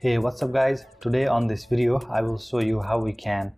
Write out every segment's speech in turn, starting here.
Hey what's up guys? Today on this video I will show you how we can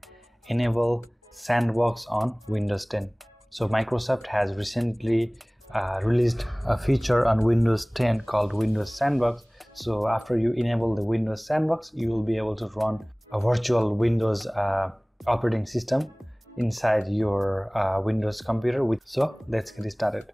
enable sandbox on Windows 10 so Microsoft has recently uh, released a feature on Windows 10 called Windows Sandbox. So after you enable the Windows Sandbox you will be able to run a virtual Windows uh, operating system inside your uh, Windows computer with so let's get started.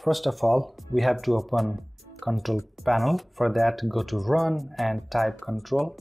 First of all we have to open control panel. For that go to run and type control.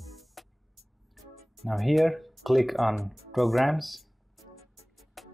Now here click on programs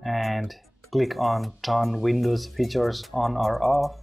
and click on turn windows features on or off.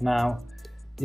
Now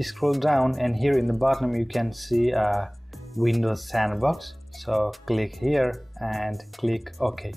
scroll down and here in the bottom you can see a windows sandbox. So click here and click ok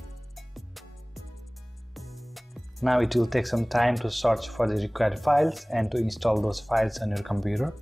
now it will take some time to search for the required files and to install those files on your computer.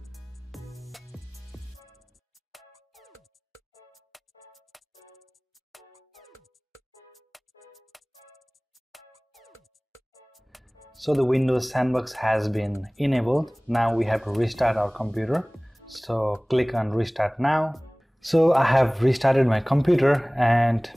So the Windows Sandbox has been enabled. Now we have to restart our computer. So click on restart now. So I have restarted my computer and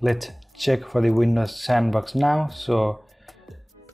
let's check for the Windows Sandbox now. So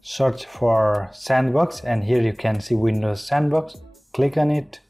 search for sandbox and here you can see windows sandbox. Click on it.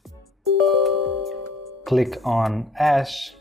Click on ash.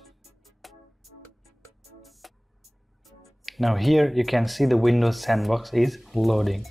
Now here you can see the windows sandbox is loading.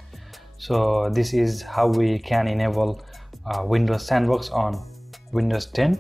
So this is how we can enable uh, windows sandbox on windows 10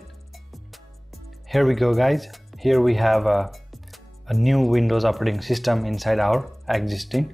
here we go guys. Here we have a, a new windows operating system inside our existing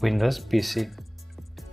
Windows PC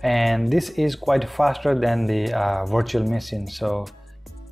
and this is quite faster than the uh, virtual machine. So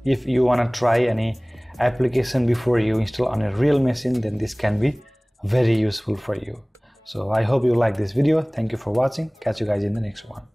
if you want to try any application before you install on a real machine then this can be very useful for you. So I hope you like this video. Thank you for watching. Catch you guys in the next one